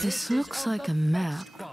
This looks like a map.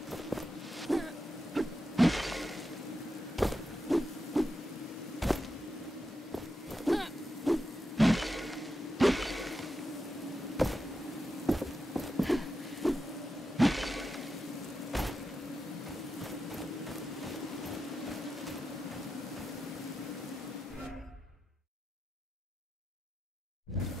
Yeah.